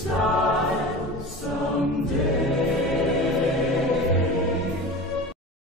Style someday.